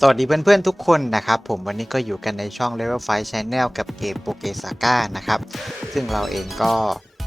สวัสดีเพื่อนๆทุกคนนะครับ ผมวันนี้ก็อยู่กันในช่อง Level 5 Channel กับเกมโปเกซาก้านะครับ ซึ่งเราเองก็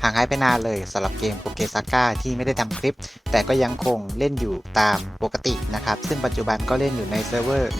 ห่างหายไปนานเลยสำหรับเกมโปเกซาก้าที่ไม่ได้ทำคลิป แต่ก็ยังคงเล่นอยู่ตามปกตินะครับ ซึ่งปัจจุบันก็เล่นอยู่ในเซิร์ฟเวอร์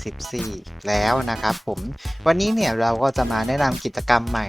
694 แล้วนะครับผม วันนี้เนี่ยเราก็จะมาแนะนำกิจกรรมใหม่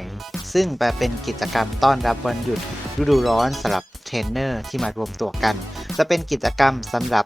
ซึ่งเป็นกิจกรรมต้อนรับวันหยุดฤดูร้อนสำหรับเทรนเนอร์ที่มารวมตัวกัน จะเป็นกิจกรรมสำหรับ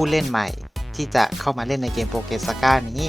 ผู้เล่นใหม่ที่จะเข้ามาเล่นในเกมโปเกสก้านี้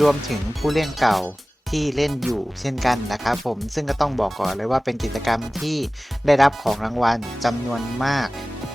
รวมถึงผู้เล่นเก่าที่เล่นอยู่เช่นกันนะครับผมซึ่งก็ต้องบอกก่อนเลยว่าเป็นกิจกรรมที่ได้รับของรางวัลจำนวนมาก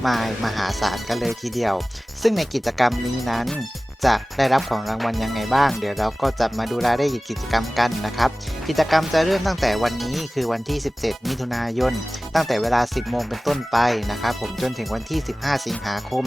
มายมหาศาลกันเลยทีเดียว ซึ่งในกิจกรรมนี้นั้น จะได้รับของรางวัลยังไงบ้าง เดี๋ยวเราก็จะมาดูรายละเอียดกิจกรรมกันนะครับ กิจกรรมจะเริ่มตั้งแต่วันนี้คือวันที่ 17 มิถุนายน ตั้งแต่เวลา 10 โมงเป็นต้นไปนะครับ ผมจนถึงวันที่ 15 สิงหาคม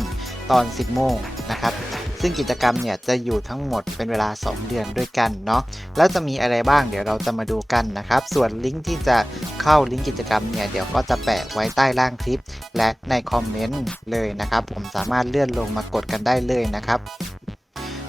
ตอน 10 โมงนะครับซึ่งกิจกรรมเนี่ยจะอยู่ทั้งหมดเป็นเวลา 2 เดือนด้วยกันเนาะแล้วจะมีอะไรบ้างเดี๋ยวเราจะมาดูกันนะครับ ส่วนลิงก์ที่จะเข้าลิงก์กิจกรรมเนี่ยเดี๋ยวก็จะแปะไว้ใต้ล่างคลิป และในคอมเมนต์เลยนะครับ ผมสามารถเลื่อนลงมากดกันได้เลยนะครับ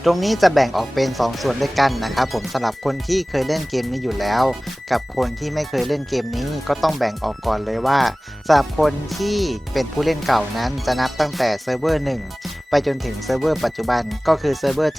ตรงนี้จะแบ่งออกเป็น 2 ส่วนด้วยกันนะครับผมสำหรับคนที่เคยเล่นเกมนี้อยู่แล้ว กับคนที่ไม่เคยเล่นเกมนี้ก็ต้องแบ่งออกก่อนเลยว่าสำหรับคนที่เป็นผู้เล่นเก่านั้นจะนับตั้งแต่เซิร์ฟเวอร์1ไปจนถึงเซิร์ฟเวอร์ปัจจุบันก็คือเซิร์ฟเวอร์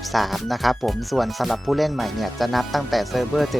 713 นะครับผมส่วนสำหรับผู้เล่นใหม่เนี่ยจะนับตั้งแต่เซิร์ฟเวอร์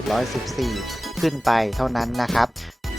714 ขึ้นไปเท่านั้นนะครับ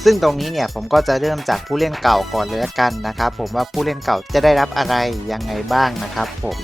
ซึ่งตรงนี้เนี่ยผมก็จะเริ่มจากผู้เล่นเก่าก่อนเลยละกันนะครับผมว่าผู้เล่นเก่าจะได้รับอะไรยังไงบ้างนะครับผม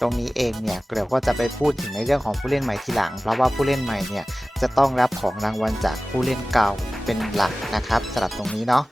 ตรงนี้เองเนี่ยเดี๋ยวก็จะไปพูดถึงในเรื่องของผู้เล่นใหม่ทีหลัง เพราะว่าผู้เล่นใหม่เนี่ยจะต้องรับของรางวัลจากผู้เล่นเก่าเป็นหลักนะครับสำหรับตรงนี้เนาะ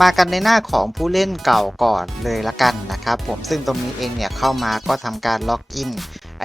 มากันในหน้าของผู้เล่นเก่าก่อนเลยละกันนะครับผมซึ่งตรงนี้เองเนี่ยเข้ามาก็ทำการล็อกอิน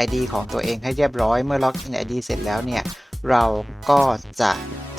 ID ของตัวเองให้เรียบร้อยเมื่อล็อกอิน ID เสร็จแล้วเนี่ยเราก็จะ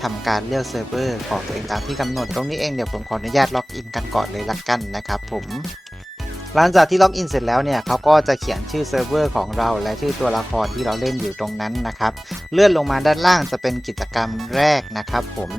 ทำการเลือกเซิร์ฟเวอร์ของตัวเองตามที่กำหนด ตรงนี้เองเดี๋ยวผมขออนุญาตล็อกอินกันก่อนเลยละกันนะครับผม หลังจากที่ล็อกอินเสร็จแล้วเนี่ยเขาก็จะเขียนชื่อเซิร์ฟเวอร์ของเราและชื่อตัวละครที่เราเล่นอยู่ตรงนั้นนะครับ เลื่อนลงมาด้านล่างจะเป็นกิจกรรมแรกนะครับ ผม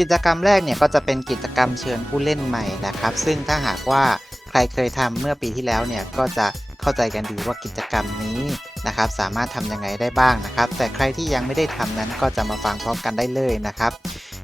กิจกรรมแรกเนี่ยก็จะเป็นกิจกรรมเชิญผู้เล่นใหม่นะครับ ซึ่งถ้าหากว่าใครเคยทำเมื่อปีที่แล้วเนี่ยก็จะเข้าใจกันดีว่ากิจกรรมนี้นะครับ สามารถทำยังไงได้บ้างนะครับ แต่ใครที่ยังไม่ได้ทำนั้นก็จะมาฟังพร้อมกันได้เลยนะครับ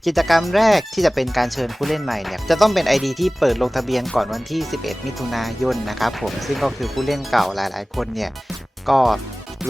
กิจกรรมแรกที่จะเป็นการเชิญผู้เล่นใหม่เนี่ยจะต้องเป็น ID ที่เปิดลงทะเบียนก่อนวันที่ 11 มิถุนายนนะครับผมซึ่งก็คือผู้เล่นเก่าหลาย ๆ คนเนี่ยก็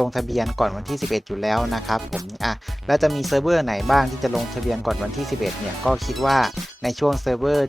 ลงทะเบียนก่อนวันที่ 11 อยู่แล้วนะครับผมอะแล้วจะมีเซิร์ฟเวอร์ไหนบ้างที่จะลงทะเบียนก่อนวันที่ 11 เนี่ยก็คิดว่าในช่วงเซิร์ฟเวอร์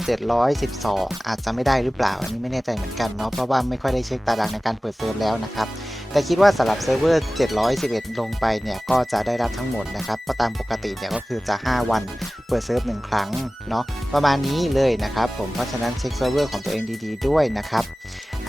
712 อาจจะไม่ได้หรือเปล่า อันนี้ไม่แน่ใจเหมือนกันเนาะเพราะว่าไม่ค่อยได้เช็คตารางในการเปิดเซิร์ฟแล้วนะครับแต่คิดว่าสำหรับเซิร์ฟเวอร์ 711 ลงไปเนี่ยก็จะได้รับทั้งหมดนะครับเพราะตามปกติเนี่ยก็คือจะ 5 วันเปิดเซิร์ฟหนึ่งครั้งเนาะประมาณนี้เลยนะครับผมเพราะฉะนั้นเช็คเซิร์ฟเวอร์ของตัวเองดี ๆ ด้วยนะครับ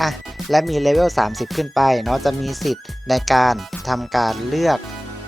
อะและมีเลเวล 30 ขึ้นไปเนาะจะมีสิทธิ์ในการทำการเลือก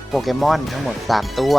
โปเกมอนทั้งหมด 3 ตัว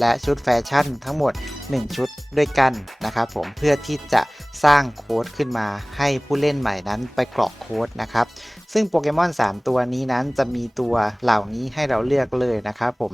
และชุดแฟชั่นทั้งหมด 1 ชุดด้วยกันนะครับผมเพื่อที่จะสร้างโค้ดขึ้นมาให้ผู้เล่นใหม่นั้นไปกรอกโค้ดนะครับ ซึ่งโปเกมอน 3 ตัวนี้นั้นจะมีตัวเหล่านี้ให้เราเลือกเลยนะครับผม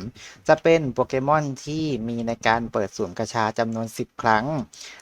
จะเป็นโปเกมอนที่มีในการเปิดสวมกระชาจำนวน 10 ครั้ง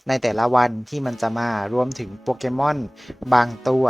ในแต่ละวันที่มันจะมารวมถึงโปเกมอนบางตัว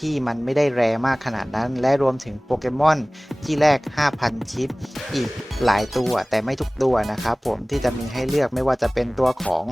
ที่มันไม่ได้แรมากขนาดนั้น และรวมถึงโปเกมอนที่แลก5,000 ชิป อีกหลายตัวแต่ไม่ทุกตัวนะครับผมที่จะมีให้เลือกไม่ว่าจะเป็นตัวของ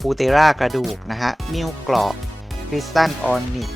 ปูเตรากระดูกนะฮะมิวกรอบคริสตัลออนิก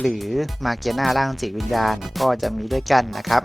หรือมาเกียนาร่างจิตวิญญาณก็จะมีด้วยกันนะครับ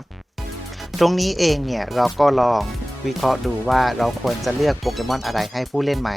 ตรงนี้เองเนี่ยเราก็ลองวิเคราะห์ดูว่าเราควรจะเลือกโปเกมอนอะไรให้ผู้เล่นใหม่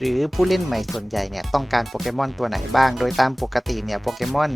หรือผู้เล่นใหม่ส่วนใหญ่เนี่ยต้องการโปเกมอนตัวไหนบ้าง โดยตามปกติเนี่ยโปเกมอน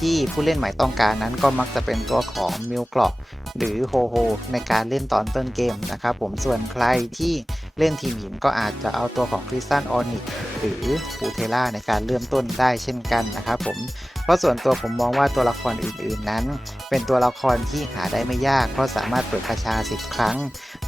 ที่ผู้เล่นใหม่ต้องการนั้นก็มักจะเป็นตัวของมิวกรอกหรือโฮโฮในการเล่นตอนต้นเกมนะครับผมส่วนใครที่เล่นทีมหินก็อาจจะเอาตัวของคริสตัลออนิกหรือปูเทล่าในการเริ่มต้นได้เช่นกันนะครับผมเพราะส่วนตัวผมมองว่าตัวละครอื่นๆนั้น เป็นตัวละครที่หาได้ไม่ยาก เพราะสามารถเปิดกระชา 10 ครั้ง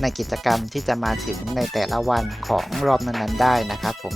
ในกิจกรรมที่จะมาถึงในแต่ละวันของรอบนั้นๆ ได้นะครับผม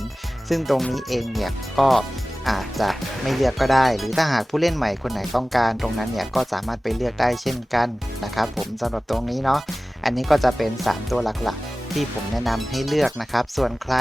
ซึ่งตรงนี้เองเนี่ยก็อาจจะไม่เลือกก็ได้ หรือถ้าหากผู้เล่นใหม่คนไหนต้องการ ตรงนั้นเนี่ยก็สามารถไปเลือกได้เช่นกันนะครับผมสำหรับตรงนี้เนาะอันนี้ก็จะเป็น 3 ตัวหลักๆ ที่ผมแนะนำให้เลือกนะครับ ส่วนใคร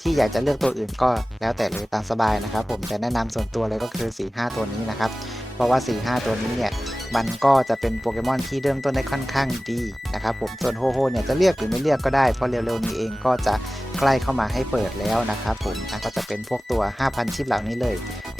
ที่อยากจะเลือกตัวอื่นก็แล้วแต่เลยตามสบายนะครับ ผมแต่แนะนำส่วนตัวเลยก็คือ 4-5 ตัวนี้นะครับ เพราะว่า 4-5 ตัวนี้เนี่ยมันก็จะเป็นโปเกมอนที่เริ่มต้นได้ค่อนข้างดีนะครับผมส่วนโฮโฮเนี่ยจะเลือกหรือไม่เลือกก็ได้ เพราะเร็วๆนี้เองก็จะใกล้เข้ามาให้เปิดแล้วนะครับผมก็จะเป็นพวกตัว 5,000 ชิปเหล่านี้เลย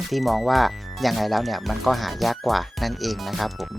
ที่มองว่ายังไงแล้วเนี่ยมันก็หายากกว่านั่นเองนะครับผม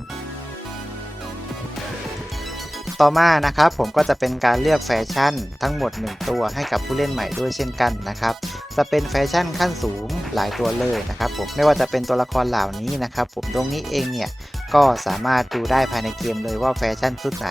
ต่อมานะครับผมก็จะเป็นการเลือกแฟชั่นทั้งหมด 1 ตัวให้กับผู้เล่นใหม่ด้วยเช่นกันนะครับจะเป็นแฟชั่นขั้นสูงหลายตัวเลยนะครับผมไม่ว่าจะเป็นตัวละครเหล่านี้นะครับผมตรงนี้เองเนี่ยก็สามารถดูได้ภายในเกมเลยว่าแฟชั่นชุดไหน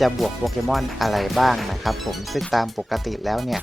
จะบวกโปเกมอนอะไรบ้างนะครับผมซึ่งตามปกติแล้วเนี่ย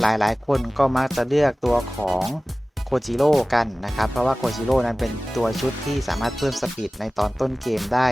หลายๆ คนก็มักจะเลือกตัวของ โคจิโร่กันนะครับ เพราะว่าโคจิโร่นั้นเป็นตัวชุดที่สามารถเพิ่มสปีดในตอนต้นเกมได้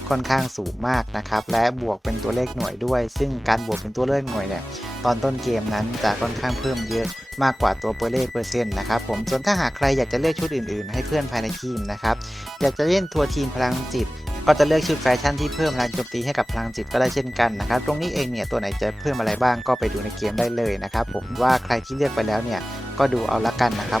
ค่อนข้างสูงมากนะครับ และบวกเป็นตัวเลขหน่วยด้วย ซึ่งการบวกเป็นตัวเลขหน่วยเนี่ยตอนต้นเกมนั้นจะค่อนข้างเพิ่มเยอะมากกว่าตัวเปอร์เลขเปอร์เซ็นต์นะครับผมส่วนถ้าหากใครอยากจะเลือกชุดอื่นๆ ให้เพื่อนภายในทีมนะครับอยากจะเล่นทัวร์ทีมพลังจิตก็จะเลือกชุดแฟชั่นที่เพิ่มพลังโจมตีให้กับพลังจิตก็ได้เช่นกันนะครับ ตรงนี้เองเนี่ยตัวไหนจะเพิ่มอะไรบ้างก็ไปดูในเกมได้เลยนะครับผมว่าใครที่เลือกไปแล้วเนี่ย ก็ดูเอาละกันนะครับ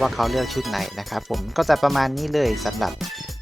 ว่าเขาเลือกชุดไหนนะครับ ผมก็จะประมาณนี้เลยสำหรับ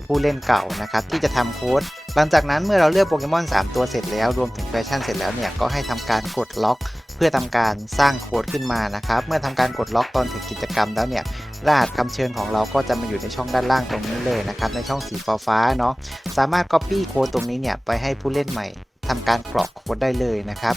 ผู้เล่นเก่านะครับที่จะทำโค้ดหลังจากนั้นเมื่อเราเลือกโปเกมอน 3 ตัวเสร็จแล้วรวมถึงแฟชั่นเสร็จแล้วเนี่ยก็ให้ทำการกดล็อก เพื่อทำการสร้างโค้ดขึ้นมานะครับ เมื่อทำการกดล็อกตอนถึงกิจกรรมแล้วเนี่ยรหัสคำเชิญของเราก็จะมาอยู่ในช่องด้านล่างตรงนี้เลยนะครับในช่องสีฟ้าเนาะสามารถ Copy โค้ดตรงนี้เนี่ยไปให้ผู้เล่นใหม่ทำการกรอกโค้ดได้เลยนะครับ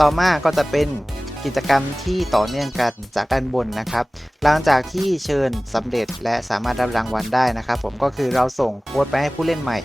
ต่อมาก็จะเป็น กิจกรรมที่ต่อเนื่องกันจากด้านบนนะครับ หลังจากที่เชิญสำเร็จและสามารถรับรางวัลได้นะครับ ผมก็คือเราส่งโค้ดไปให้ผู้เล่นใหม่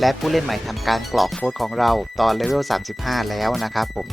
และผู้เล่นใหม่ทำการกรอกโค้ดของเราตอนเลเวล35 แล้วนะครับผม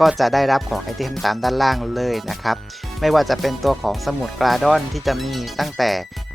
ก็จะได้รับของไอเทมตามด้านล่างเลยนะครับ ไม่ว่าจะเป็นตัวของสมุดกราดอนที่จะมีตั้งแต่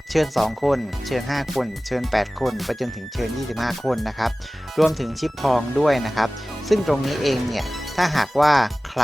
เชิญ 2 คน เชิญ 5 คน เชิญ 8 คนไปจนถึงเชิญ 25 คนนะครับ รวมถึงชิปทองด้วยนะครับ ซึ่งตรงนี้เองเนี่ย ถ้าหากว่าใคร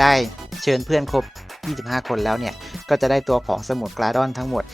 ได้เชิญเพื่อนครบ 25 คนแล้วเนี่ย ก็จะได้ตัวของสมุดกราดอนทั้งหมด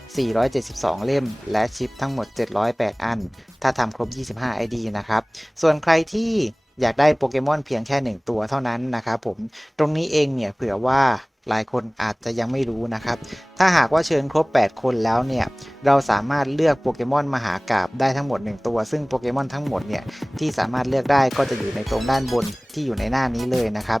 472 เล่ม และชิปทั้งหมด 708 อัน ถ้าทำครบ 25 ID นะครับ ส่วนใครที่อยากได้โปเกมอนเพียงแค่ 1 ตัวเท่านั้นนะครับผม ตรงนี้เองเนี่ยเผื่อว่า หลายคนอาจจะยังไม่รู้นะครับ ถ้าหากว่าเชิญครบ 8 คนแล้วเนี่ย เราสามารถเลือกโปเกมอนมหากราบได้ทั้งหมด 1 ตัว ซึ่งโปเกมอนทั้งหมดเนี่ยที่สามารถเลือกได้ก็จะอยู่ในตรงด้านบนที่อยู่ในหน้านี้เลยนะครับ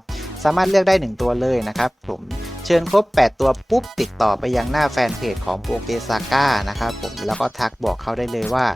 สามารถเลือกได้ 1 ตัวเลยนะครับ ผมเชิญครบ 8 ตัวปุ๊บติดต่อไปยังหน้าแฟนเพจของโปเกซาก้านะครับผมแล้วก็ทักบอกเขาได้เลยว่า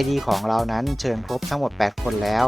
ID ของเรานั้นเชิญครบทั้งหมด 8 คนแล้ว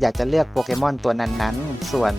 อยากจะเลือกโปเกมอนตัวนั้นๆ ส่วน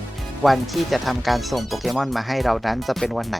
วันที่จะทำการส่งโปเกมอนมาให้เรานั้นจะเป็นวันไหน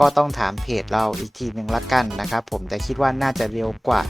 ก็ต้องถามเพจเราอีกทีหนึ่งละกันนะครับผมแต่คิดว่าน่าจะเร็วกว่า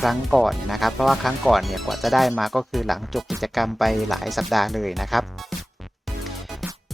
ครั้งก่อนนะครับ เพราะว่าครั้งก่อนเนี่ยกว่าจะได้มาก็คือหลังจบกิจกรรมไปหลายสัปดาห์เลยนะครับ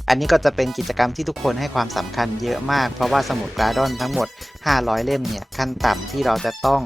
อันนี้ก็จะเป็นกิจกรรมที่ทุกคนให้ความสำคัญเยอะมาก เพราะว่าสมุดกราดอนทั้งหมด 500 เล่มเนี่ยขั้นต่ำที่เราจะต้อง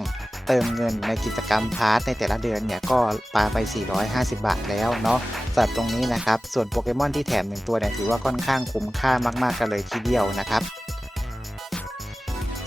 เติมเงินในกิจกรรมพาร์ทในแต่ละเดือนเนี่ยก็ปาไป 450 บาทแล้วเนาะสำหรับตรงนี้นะครับ ส่วนโปเกมอนที่แถมหนึ่งตัวเนี่ยถือว่าค่อนข้างคุ้มค่ามากๆกันเลยทีเดียวนะครับ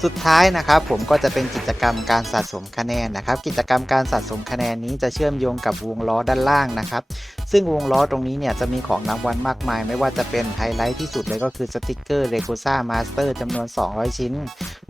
สุดท้ายนะครับผมก็จะเป็นกิจกรรมการสะสมคะแนนนะครับ กิจกรรมการสะสมคะแนนนี้จะเชื่อมโยงกับวงล้อด้านล่างนะครับ ซึ่งวงล้อตรงนี้เนี่ยจะมีของรางวัลมากมาย ไม่ว่าจะเป็นไฮไลท์ที่สุดเลยก็คือสติกเกอร์เลโกซ่ามาสเตอร์จำนวน 200 ชิ้น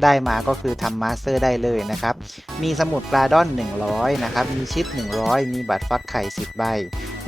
ได้มาก็คือทำมาสเตอร์ได้เลยนะครับ มีสมุดปลาดอน 100 นะครับ มีชิป 100 มีบัตรฟักไข่ 10 ใบ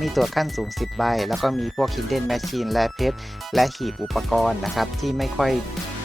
มีตัวขั้นสูง 10 ใบ แล้วก็มีพวก Hidden Machine และเพชรและหีบอุปกรณ์นะครับที่ไม่ค่อย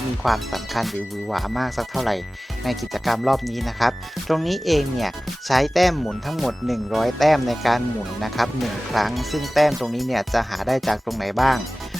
มีความสำคัญหรือหวือหวามากสักเท่าไหร่ ในกิจกรรมรอบนี้นะครับ ตรงนี้เองเนี่ยใช้แต้มหมุนทั้งหมด 100 แต้มในการหมุนนะครับ1ครั้ง ซึ่งแต้มตรงนี้เนี่ยจะหาได้จากตรงไหนบ้าง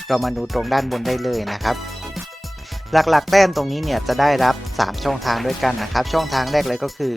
เรามาดูตรงด้านบนได้เลยนะครับหลักๆ แต้มตรงนี้เนี่ยจะได้รับ 3 ช่องทางด้วยกันนะครับ ช่องทางแรกเลยก็คือ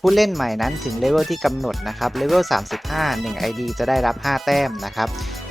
ผู้เล่นใหม่นั้นถึงเลเวลที่กำหนดนะครับเลเวล35 1 ID จะได้รับ 5 แต้มนะครับ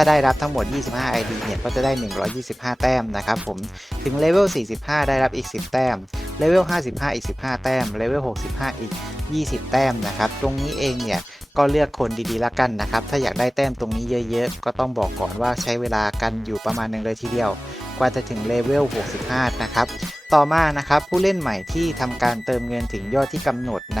ถ้าได้รับทั้งหมด 25 ID เนี่ย ก็จะได้ 125 แต้มนะครับผม ถึงเลเวล 45 ได้รับอีก 10 แต้ม เลเวล 55 อีก 15 แต้ม เลเวล 65 อีก 20 แต้มนะครับ ตรงนี้เองเนี่ย ก็เลือกคนดีๆละกันนะครับ ถ้าอยากได้แต้มตรงนี้เยอะๆ ก็ต้องบอกก่อนว่าใช้เวลากันอยู่ประมาณหนึ่งเลยทีเดียว กว่าจะถึงเลเวล 65 นะครับ ต่อมานะครับผู้เล่นใหม่ที่ทำการเติมเงินถึงยอดที่กำหนดน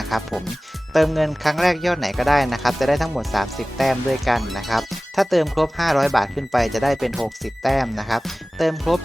ะครับผม เติมเงินครั้งแรกยอดไหนก็ได้นะครับ จะได้ทั้งหมด 30 แต้มด้วยกันนะครับ ถ้าเติมครบ 500 บาทขึ้นไปจะได้เป็น 60 แต้มนะครับ เติมครบ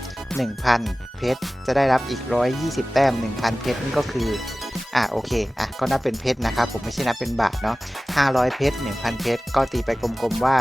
1,000 เพชรจะได้รับอีก 120 แต้ม 1,000 เพชรนี่ก็คืออะโอเคอะก็นับเป็นเพชรนะครับ ผมไม่ใช่นับเป็นบาทเนาะ500 เพชร 1,000 เพชร ก็ตีไปกลมๆว่า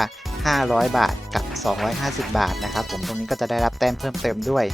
500 บาทกับ 250 บาทนะครับผมตรงนี้ก็จะได้รับแต้มเพิ่มเติมด้วย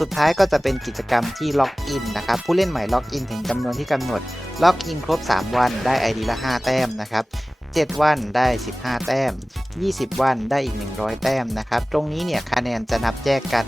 สุดท้ายก็จะเป็นกิจกรรมที่ล็อกอินนะครับผู้เล่นใหม่ล็อกอินถึงจำนวนที่กำหนด ล็อกอินครบ 3 วันได้ ID ละ 5 แต้มนะครับ7 วันได้ 15 แต้ม 20 วันได้อีก 100 แต้มนะครับ ตรงนี้เนี่ยคะแนนจะนับแยกกัน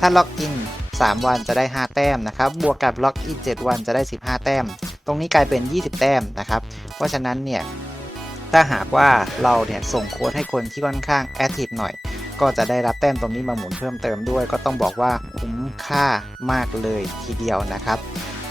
ถ้าล็อกอิน 3 วันจะได้ 5 แต้มนะครับ บวกกับล็อกอิน 7 วันจะได้ 15 แต้ม ตรงนี้กลายเป็น 20 แต้มนะครับ เพราะฉะนั้นเนี่ย ถ้าหากว่าเราเนี่ยส่งโค้ดให้คนที่ค่อนข้างแอคทีฟหน่อย ก็จะได้รับแต้มตรงนี้มาหมุนเพิ่มเติมด้วย ก็ต้องบอกว่าคุ้มค่ามากเลยทีเดียวนะครับ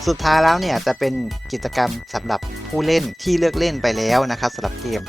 สุดท้ายแล้วเนี่ยจะเป็นกิจกรรมสำหรับผู้เล่นที่เลือกเล่นไปแล้วนะครับสำหรับเกม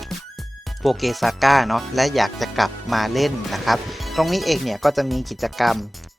โปเกซาก้าเนาะและอยากจะกลับมาเล่นนะครับ ตรงนี้เองเนี่ยก็จะมีกิจกรรม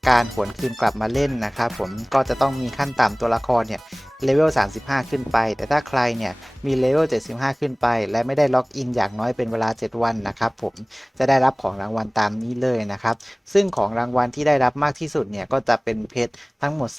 การหวนคืนกลับมาเล่นนะครับผมก็จะต้องมีขั้นต่ำตัวละครเนี่ย เลเวล 35 ขึ้นไป แต่ถ้าใครเนี่ยมีเลเวล 75 ขึ้นไป และไม่ได้ล็อกอินอย่างน้อยเป็นเวลา 7 วันนะครับผมจะได้รับของรางวัลตามนี้เลยนะครับ ซึ่งของรางวัลที่ได้รับมากที่สุดเนี่ยก็จะเป็นเพชรทั้งหมด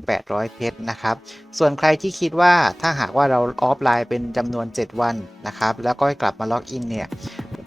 4,800 เพชรนะครับ ส่วนใครที่คิดว่าถ้าหากว่าเราออฟไลน์เป็นจำนวน 7 วันนะครับ แล้วก็กลับมาล็อกอินเนี่ย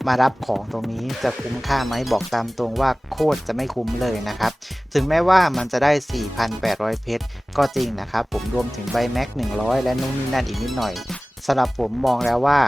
มารับของตรงนี้จะคุ้มค่าไหมบอกตามตรงว่าโคตรจะไม่คุ้มเลยนะครับ ถึงแม้ว่ามันจะได้ 4,800 เพชรก็จริงนะครับ ผมรวมถึงใบแม็ก100 และนู่นนี่นั่นอีกนิดหน่อยสำหรับผมมองแล้วว่า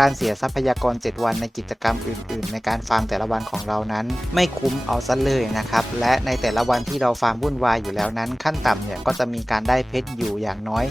การเสียทรัพยากร 7 วันในกิจกรรมอื่น ๆ ในการฟาร์มแต่ละวันของเรานั้น ไม่คุ้มเอาซะเลยนะครับ และในแต่ละวันที่เราฟาร์มวุ่นวายอยู่แล้วนั้น ขั้นต่ำเนี่ยก็จะมีการได้เพชรอยู่อย่างน้อย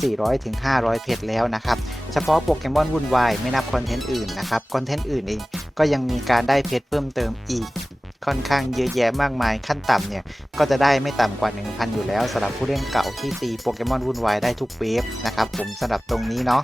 400-500ถึงเพชรแล้วนะครับ เฉพาะโปเกมอนวุ่นวายไม่นับคอนเทนต์อื่นนะครับ คอนเทนต์อื่นเองก็ยังมีการได้เพชรเพิ่มเติมอีก ค่อนข้างเยอะแยะมากมายขั้นต่ำเนี่ย ก็จะได้ไม่ต่ำกว่า 1,000 อยู่แล้วสำหรับผู้เล่นเก่าที่ตีโปเกมอนวุ่นวายได้ทุกเวฟนะครับผมสำหรับตรงนี้เนาะ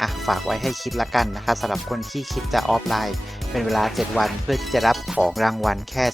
อะฝากไว้ให้คิดละกันนะครับสำหรับคนที่คิดจะออฟไลน์ เป็นเวลา 7 วันเพื่อที่จะรับของรางวัลแค่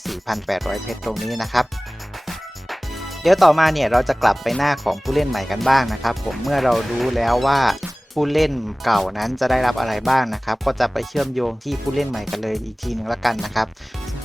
4,800 เพชรตรงนี้นะครับเดี๋ยวต่อมาเนี่ยเราจะกลับไปหน้าของผู้เล่นใหม่กันบ้างนะครับ ผมเมื่อเรารู้แล้วว่าผู้เล่นเก่านั้นจะได้รับอะไรบ้างนะครับ ก็จะไปเชื่อมโยงที่ผู้เล่นใหม่กันเลยอีกทีหนึ่งละกันนะครับ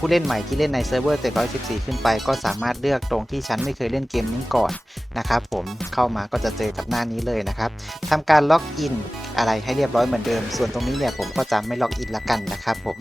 ผู้เล่นใหม่ที่เล่นในเซิร์ฟเวอร์ 714 ขึ้นไป ก็สามารถเลือกตรงที่ฉันไม่เคยเล่นเกมนี้ก่อนนะครับผมเข้ามาก็จะเจอกับหน้านี้เลยนะครับทำการล็อกอินอะไรให้เรียบร้อยเหมือนเดิม ส่วนตรงนี้เนี่ยผมก็จะไม่ล็อกอินละกันนะครับผม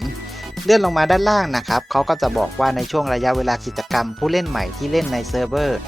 เลื่อนลงมาด้านล่างนะครับเขาก็จะบอกว่าในช่วงระยะเวลากิจกรรม ผู้เล่นใหม่ที่เล่นในเซิร์ฟเวอร์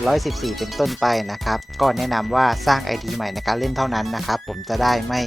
714 เป็นต้นไปนะครับก็แนะนำว่าสร้าง ID ใหม่ในการเล่นเท่านั้นนะครับผมจะได้ไม่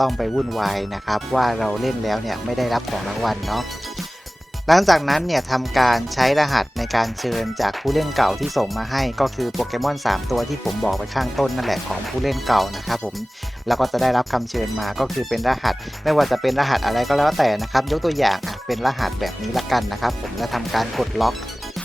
ต้องไปวุ่นวายนะครับว่าเราเล่นแล้วเนี่ยไม่ได้รับของรางวัลเนาะ หลังจากนั้นเนี่ยทำการใช้รหัสในการเชิญจากผู้เล่นเก่าที่ส่งมาให้ ก็คือโปเกมอน 3 ตัวที่ผมบอกไปข้างต้นนั่นแหละของผู้เล่นเก่านะครับผมแล้วก็จะได้รับคำเชิญมาก็คือเป็นรหัส ไม่ว่าจะเป็นรหัสอะไรก็แล้วแต่นะครับ ยกตัวอย่างอะเป็นรหัสแบบนี้ละกันนะครับ ผมแล้วทำการกดล็อก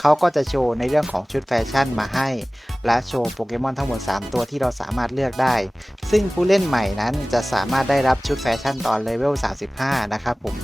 เขาก็จะโชว์ในเรื่องของชุดแฟชั่นมาให้ และโชว์โปเกมอนทั้งหมด 3 ตัวที่เราสามารถเลือกได้ ซึ่งผู้เล่นใหม่นั้นจะสามารถได้รับชุดแฟชั่นตอนเลเวล 35 นะครับผม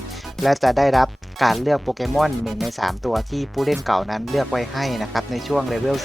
และจะได้รับการเลือกโปเกมอน1ใน 3 ตัวที่ผู้เล่นเก่านั้นเลือกไว้ให้นะครับในช่วงเลเวล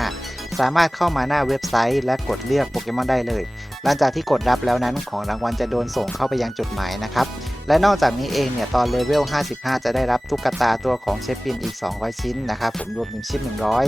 45สามารถเข้ามาหน้าเว็บไซต์และกดเลือกโปเกมอนได้เลย หลังจากที่กดรับแล้วนั้นของรางวัลจะโดนส่งเข้าไปยังจุดหมายนะครับ และนอกจากนี้เองเนี่ยตอนเลเวล 55 จะได้รับตุ๊กตาตัวของเชฟปินอีก 200 ชิ้นนะครับผมรวมถึงชิป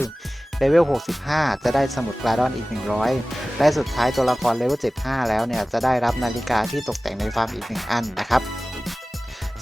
100 เลเวล 65 จะได้สมุดกราดอนอีก 100 และสุดท้ายตัวละครเลเวล 75 แล้วเนี่ยจะได้รับนาฬิกาที่ตกแต่งในฟาร์มอีก 1 อันนะครับ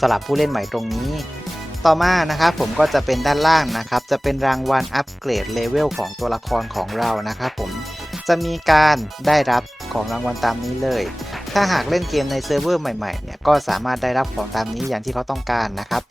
สำหรับผู้เล่นใหม่ตรงนี้ต่อมานะครับผมก็จะเป็นด้านล่างนะครับ จะเป็นรางวัลอัปเกรดเลเวลของตัวละครของเรานะครับผมจะมีการได้รับของรางวัลตามนี้เลย ถ้าหากเล่นเกมในเซิร์ฟเวอร์ใหม่ๆเนี่ยก็สามารถได้รับของตามนี้อย่างที่เขาต้องการนะครับ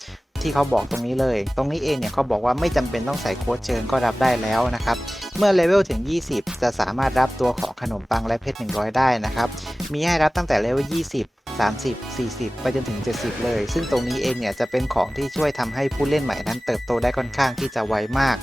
ที่เขาบอกตรงนี้เลย ตรงนี้เองเนี่ยเขาบอกว่าไม่จำเป็นต้องใส่โค้ดเชิญก็รับได้แล้วนะครับ เมื่อเลเวลถึง 20 จะสามารถรับตัวของขนมปังและเพชร 100 ได้นะครับ มีให้รับตั้งแต่เลเวล 20 30 40 ไปจนถึง 70 เลย ซึ่งตรงนี้เองเนี่ยจะเป็นของที่ช่วยทำให้ผู้เล่นใหม่นั้นเติบโตได้ค่อนข้างที่จะไวมาก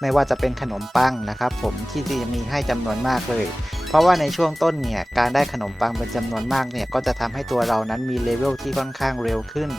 ไม่ว่าจะเป็นขนมปังนะครับผมที่จะมีให้จำนวนมากเลย เพราะว่าในช่วงต้นเนี่ย การได้ขนมปังเป็นจำนวนมากเนี่ย ก็จะทำให้ตัวเรานั้นมีเลเวลที่ค่อนข้างเร็วขึ้น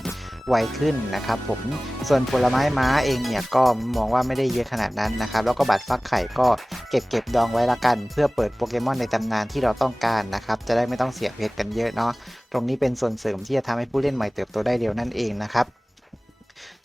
ไวขึ้นนะครับผม ส่วนผลไม้ม้าเองเนี่ย ก็มองว่าไม่ได้เยอะขนาดนั้นนะครับ แล้วก็บัตรฟักไข่ก็เก็บเก็บดองไว้ละกัน เพื่อเปิดโปเกมอนในตำนานที่เราต้องการนะครับ จะได้ไม่ต้องเสียเพชรกันเยอะเนาะ ตรงนี้เป็นส่วนเสริมที่จะทำให้ผู้เล่นใหม่เติบโตได้เร็วนั่นเองนะครับ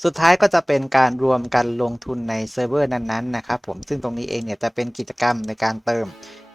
สุดท้ายก็จะเป็นการรวมกันลงทุนในเซิร์ฟเวอร์นั้นๆนะครับผมซึ่งตรงนี้เองเนี่ยจะเป็นกิจกรรมในการเติม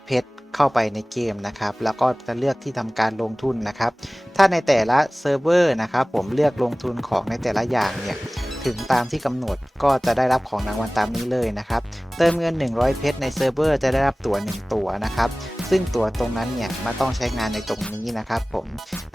เพชร เข้าไปในเกมนะครับ แล้วก็จะเลือกที่ทำการลงทุนนะครับ ถ้าในแต่ละเซิร์ฟเวอร์นะครับผมเลือกลงทุนของในแต่ละอย่างเนี่ยถึงตามที่กำหนดก็จะได้รับของรางวัลตามนี้เลยนะครับ เติมเงิน 100 เพชรในเซิร์ฟเวอร์จะได้รับตั๋ว1 ตั๋วนะครับ ซึ่งตั๋วตรงนั้นเนี่ยมาต้องใช้งานในตรงนี้นะครับ ผม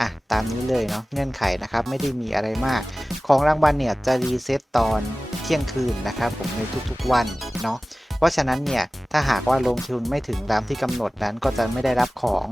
อะตามนี้เลยเนาะเงื่อนไขนะครับไม่ได้มีอะไรมาก ของรางวัลเนี่ยจะรีเซ็ตตอนเที่ยงคืนนะครับ ผมในทุกๆวันเนาะ เพราะฉะนั้นเนี่ยถ้าหากว่าลงทุนไม่ถึงตามที่กำหนดนั้นก็จะไม่ได้รับของ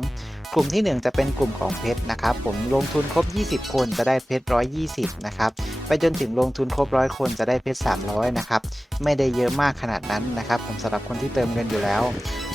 กลุ่มที่ 1 จะเป็นกลุ่มของเพชรนะครับ ผมลงทุนครบ 20 คนจะได้เพชร120 นะครับ ไปจนถึงลงทุนครบร้อยคนจะได้เพชร300 นะครับ ไม่ได้เยอะมากขนาดนั้นนะครับ ผมสำหรับคนที่เติมเงินอยู่แล้ว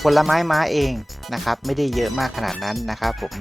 ผลไม้ม้าเองนะครับไม่ได้เยอะมากขนาดนั้นนะครับผม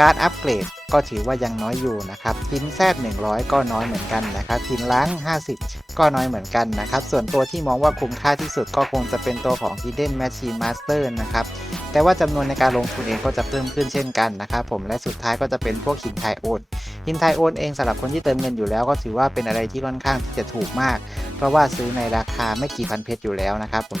การอัปเกรดก็ถือว่ายังน้อยอยู่นะครับทินแซด100 ก็น้อยเหมือนกันนะครับทินล้าง 50 ก็น้อยเหมือนกันนะครับ ส่วนตัวที่มองว่าคุ้มค่าที่สุดก็คงจะเป็นตัวของ Hidden Machine Master นะครับ แต่ว่าจำนวนในการลงทุนเองก็จะเพิ่มขึ้นเช่นกันนะครับผมและสุดท้ายก็จะเป็นพวกหินไทโอนหินไทโอนเองสำหรับคนที่เติมเงินอยู่แล้วก็ถือว่าเป็นอะไรที่ค่อนข้างที่จะถูกมาก เพราะว่าซื้อในราคาไม่กี่พันเพชรอยู่แล้วนะครับผม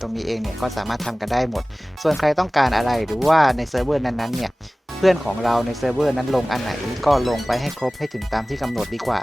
ตรงนี้เองเนี่ยก็สามารถทำกันได้หมด ส่วนใครต้องการอะไรหรือว่าในเซิร์ฟเวอร์นั้นๆเนี่ย เพื่อนของเราในเซิร์ฟเวอร์นั้นลงอันไหนก็ลงไปให้ครบให้ถึงตามที่กำหนดดีกว่า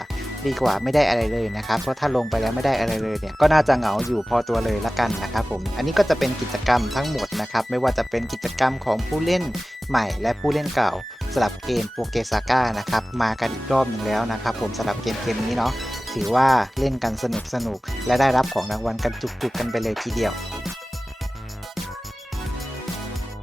ดีกว่าไม่ได้อะไรเลยนะครับ เพราะถ้าลงไปแล้วไม่ได้อะไรเลยเนี่ยก็น่าจะเหงาอยู่พอตัวเลยละกันนะครับผม อันนี้ก็จะเป็นกิจกรรมทั้งหมดนะครับไม่ว่าจะเป็นกิจกรรมของผู้เล่นใหม่และผู้เล่นเก่าสำหรับเกมโปเกซาก้านะครับมากันอีกรอบหนึ่งแล้วนะครับผมสำหรับเกมเกมนี้เนาะถือว่าเล่นกันสนุกสนุกและได้รับของรางวัลกันจุกๆกันไปเลยทีเดียว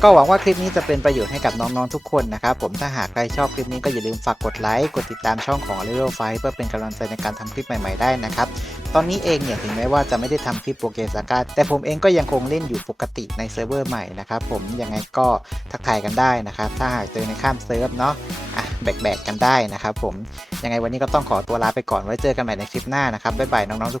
ก็หวังว่าคลิปนี้จะเป็นประโยชน์ให้กับน้องๆทุกคนนะครับผมถ้าหากใครชอบคลิปนี้ก็อย่าลืมฝากกดไลค์กดติดตามช่องของ Level 5เพื่อเป็นกำลังใจในการทำคลิปใหม่ๆได้นะครับตอนนี้เองเนี่ยถึงแม้ว่าจะไม่ได้ทำคลิปโปเกซากาแต่ผมเองก็ยังคงเล่นอยู่ปกติในเซิร์ฟเวอร์ใหม่นะครับผมยังไงก็ทักทายกันได้นะครับถ้าหากเจอในข้ามเซิร์ฟเนาะอะแบกๆกันได้นะครับผมยังไงวันนี้ก็ต้องขอตัวลาไปก่อนไว้เจอกันใหม่ในคลิปหน้านะครับบ๊ายบายน้องๆทุ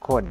กคน